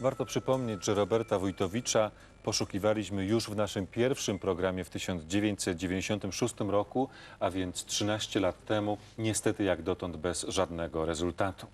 Warto przypomnieć, że Roberta Wójtowicza poszukiwaliśmy już w naszym pierwszym programie w 1996 roku, a więc 13 lat temu, niestety jak dotąd bez żadnego rezultatu.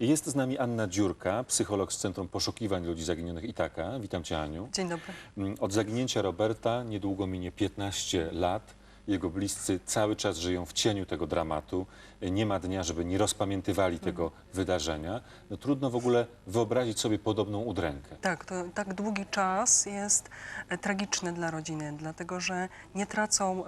Jest z nami Anna Dziurka, psycholog z Centrum Poszukiwań Ludzi Zaginionych Itaka. Witam Cię, Aniu. Dzień dobry. Mm, Od zaginięcia Roberta niedługo minie 15 lat. Jego bliscy cały czas żyją w cieniu tego dramatu. Nie ma dnia, żeby nie rozpamiętywali tego wydarzenia. No, trudno w ogóle wyobrazić sobie podobną udrękę. Tak, to tak długi czas jest e, tragiczny dla rodziny, dlatego że nie tracą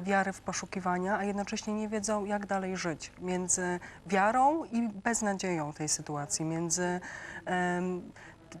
wiary w poszukiwania, a jednocześnie nie wiedzą, jak dalej żyć. Między wiarą i beznadzieją tej sytuacji, między em,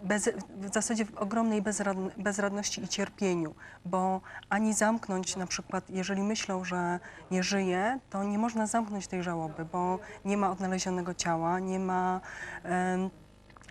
bez, w zasadzie w ogromnej bezrad, bezradności i cierpieniu, bo ani zamknąć na przykład, jeżeli myślą, że nie żyje, to nie można zamknąć tej żałoby, bo nie ma odnalezionego ciała, nie ma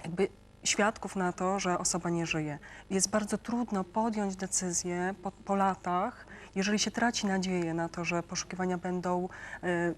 jakby świadków na to, że osoba nie żyje. Jest bardzo trudno podjąć decyzję po, po latach, jeżeli się traci nadzieję na to, że poszukiwania będą, y,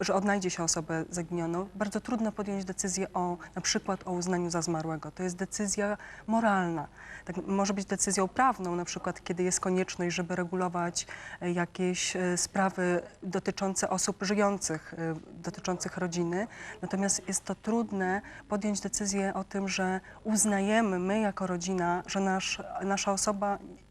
że odnajdzie się osobę zaginioną, bardzo trudno podjąć decyzję o na przykład o uznaniu za zmarłego. To jest decyzja moralna. Tak, może być decyzją prawną, na przykład kiedy jest konieczność, żeby regulować y, jakieś y, sprawy dotyczące osób żyjących, dotyczących rodziny. Natomiast jest to trudne podjąć decyzję o tym, że uznajemy my jako rodzina, że nasz, nasza osoba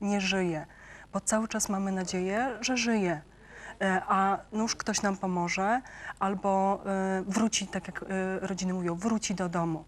nie żyje, bo cały czas mamy nadzieję, że żyje. E, A nóż ktoś nam pomoże, albo e, wróci, tak jak e, rodziny mówią, wróci do domu.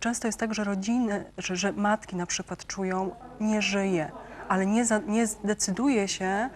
Często jest tak, że rodziny, że, że matki na przykład czują, nie żyje, ale nie, za, nie zdecyduje się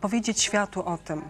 powiedzieć światu o tym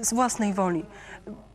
z własnej woli.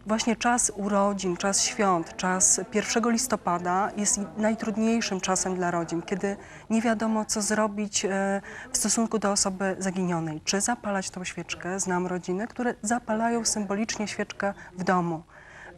Właśnie czas urodzin, czas świąt, czas 1 listopada jest najtrudniejszym czasem dla rodzin, kiedy nie wiadomo, co zrobić e, w stosunku do osoby zaginionej. Czy zapalać tą świeczkę? Znam rodziny, które zapalają symbolicznie świeczkę w domu.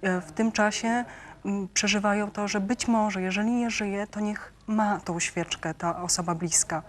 E, W tym czasie mm, przeżywają to, że być może, jeżeli nie żyje, to niech ma tą świeczkę ta osoba bliska.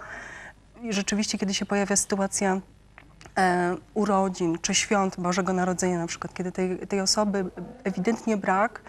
I rzeczywiście, kiedy się pojawia sytuacja urodzin czy świąt Bożego Narodzenia, na przykład, kiedy tej, tej osoby ewidentnie brak,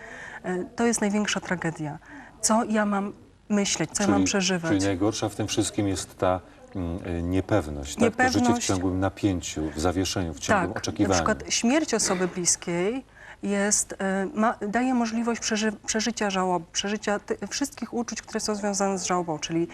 e, to jest największa tragedia. Co ja mam myśleć, co ja mam przeżywać? czyli najgorsza w tym wszystkim jest ta mm, y, niepewność, tak? To życie w Niepewność. ciągłym napięciu, w zawieszeniu, w ciągłym tak, oczekiwaniu. na przykład śmierć osoby bliskiej jest, e, ma, daje możliwość przeży, przeżycia żałoby, przeżycia wszystkich uczuć, które są związane z żałobą, czyli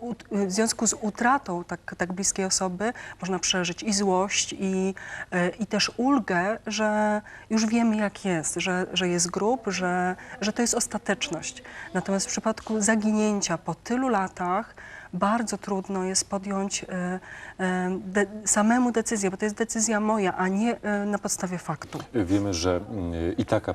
ut, w związku z utratą tak, tak bliskiej osoby można przeżyć i złość, i, e, i też ulgę, że już wiemy jak jest, że, że jest grób, że, że to jest ostateczność. Natomiast w przypadku zaginięcia po tylu latach bardzo trudno jest podjąć e, e, de, samemu decyzję, bo to jest decyzja moja, a nie e, na podstawie faktu. Wiemy, że mm, Itaka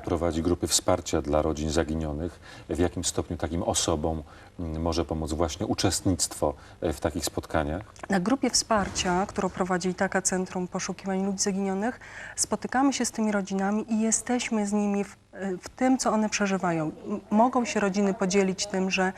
prowadzi grupy wsparcia dla rodzin zaginionych. W jakim stopniu takim osobom mm, może pomóc właśnie uczestnictwo w takich spotkaniach? Na grupie wsparcia, którą prowadzi taka Centrum Poszukiwań Ludzi Zaginionych, spotykamy się z tymi rodzinami i jesteśmy z nimi w, w tym, co one przeżywają. Mogą się rodziny podzielić tym, że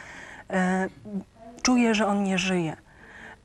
e, czuje, że on nie żyje.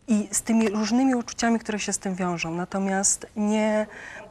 I z tymi różnymi uczuciami, które się z tym wiążą. Natomiast nie,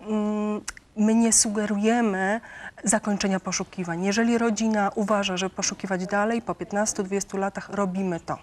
mm, my nie sugerujemy zakończenia poszukiwań. Jeżeli rodzina uważa, że poszukiwać dalej, po 15-20 latach robimy to.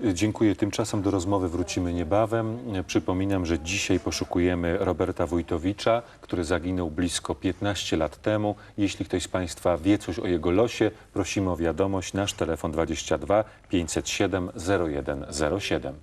Dziękuję. Tymczasem do rozmowy wrócimy niebawem. Przypominam, że dzisiaj poszukujemy Roberta Wójtowicza, który zaginął blisko 15 lat temu. Jeśli ktoś z Państwa wie coś o jego losie, prosimy o wiadomość. Nasz telefon 22 507 0107.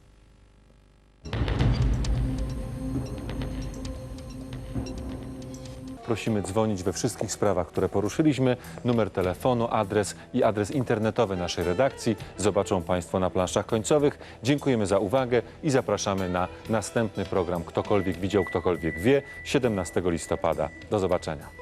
Prosimy dzwonić we wszystkich sprawach, które poruszyliśmy. Numer telefonu, adres i adres internetowy naszej redakcji zobaczą Państwo na planszach końcowych. Dziękujemy za uwagę i zapraszamy na następny program Ktokolwiek widział, ktokolwiek wie 17 listopada. Do zobaczenia.